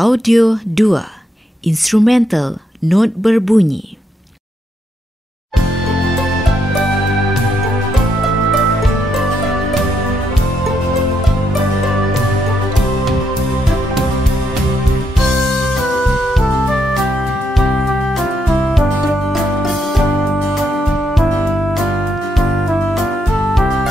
Audio 2 Instrumental Not Berbunyi.